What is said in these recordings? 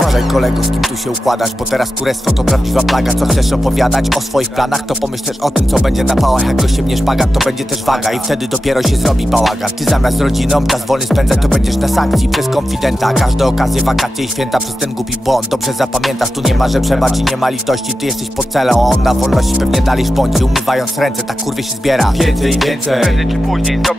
gadaj kolego, z kim tu się układasz Bo teraz kurestwo to prawdziwa plaga. Co chcesz opowiadać o swoich planach To pomyśl też o tym, co będzie na pałach. Jak gościem nie szpagat, to będzie też waga. I wtedy dopiero się zrobi bałagan. Ty zamiast z rodziną czas wolny spędzać To będziesz na sankcji przez konfidenta. Każde okazje, wakacje i święta Przez ten głupi błąd, dobrze zapamiętasz Tu nie ma, że przebacz i nie ma litości. Ty jesteś pod celą, a on na wolności pewnie dalej szpąci. Umywając ręce, tak kurwie się zbiera. Więcej i więcej. Prędzej czy później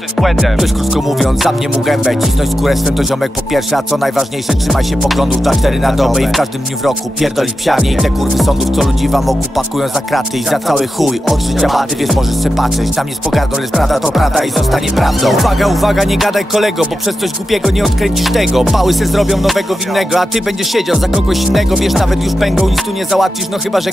coś z błędem. Ktoś krótko mówiąc, zamknie mu gębę. Cisnąć skórę swym to ziomek po pierwsze A co najważniejsze, trzymaj się poglądów dla cztery na dobę I w każdym dniu w roku pierdolić psiarnie I te kurwy sądów, co ludzi wam oku pakują za kraty I za cały chuj, od życia baty Wiesz, możesz se patrzeć, tam jest pogardą Lecz prawda to prawda i zostanie prawdą. Uwaga, uwaga, nie gadaj kolego Bo przez coś głupiego nie odkręcisz tego. Pały se zrobią nowego winnego A ty będziesz siedział za kogoś innego. Wiesz, nawet już pęgą, nic tu nie załatwisz. No chyba, że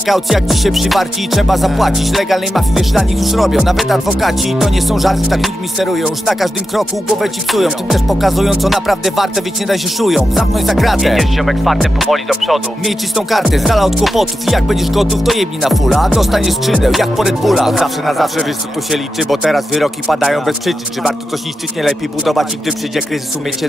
kaucji jak ci się przywarci I trzeba zapłacić. Legalnej mafii, wiesz, dla nich już robią. Nawet adwokaci, to nie są żarty Tak ludźmi sterują, już na każdym kroku Głowę ci psują, tym też pokazują Co naprawdę warte, więc nie daj się szują. Zamknąć za kratę. Ziomek powoli do przodu. Miej czystą kartę, z od kłopotów. I jak będziesz gotów, to jebnij na fulla A dostaniesz skrzydeł, jak po Red Bulla. Od zawsze na zawsze wiesz co tu się liczy Bo teraz wyroki padają bez przyczyn Czy warto coś niszczyć, nie lepiej budować I gdy przyjdzie kryzys, umieć się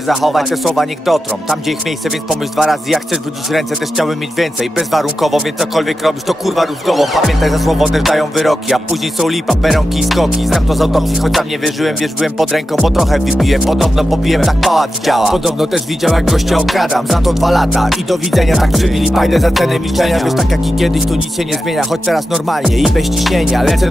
zachować. Te słowa niech dotrą, tam gdzie ich miejsce Więc pomyśl dwa razy, jak chcesz brudzić ręce Też chciałbym mieć więcej, bezwarunkowo Więc cokolwiek robisz, to kurwa różgowo Pamiętaj, za słowo też dają wyroki A później są lipa, peronki i skoki. Znam to z autopsji, choć sam nie wierzyłem Wiesz, byłem pod ręką, bo trochę wypiłem. Podobno popiłem, tak pała widziała Podobno też widział, jak gościa okradam. Za to dwa lata i do widzenia. Tak przybili pajdę za cenę milczenia. Wiesz, tak jak i kiedyś, tu nic się nie zmienia. Choć teraz normalnie i bez ciśnienia. Lecę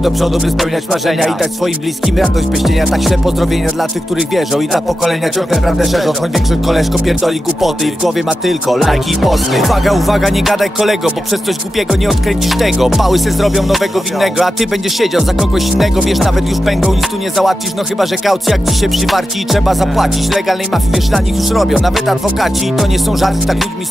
do przodu, by spełniać marzenia I dać swoim bliskim radość bez cienia Tak śle pozdrowienia dla tych, których wierzą I dla pokolenia ciągle prawdę szerzą. Choć większość koleżko pierdoli głupoty I w głowie ma tylko lajki i posty. Uwaga, uwaga, nie gadaj kolego Bo przez coś głupiego nie odkręcisz tego. Pały se zrobią nowego winnego A ty będziesz siedział za kogoś innego. Wiesz, nawet już pęgą, nic tu nie załatwisz. No chyba, że kaucja jak ci się przywarci I trzeba zapłacić. Legalnej mafii, wiesz, dla nich już robią. Nawet adwokaci, to nie są żarty Tak ludźmi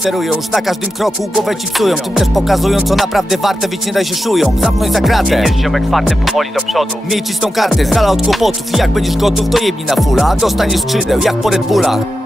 sterują, już na każdym kroku Głowę ci psują, tym też pokazują Co naprawdę warte, więc nie daj się szują. Zamknąć za kratę. Idziesz ziomek fartem powoli do przodu. Miej czystą kartę, z dala od kłopotów. I jak będziesz gotów, to jebnij na fulla A dostaniesz skrzydeł, jak po Red Bulla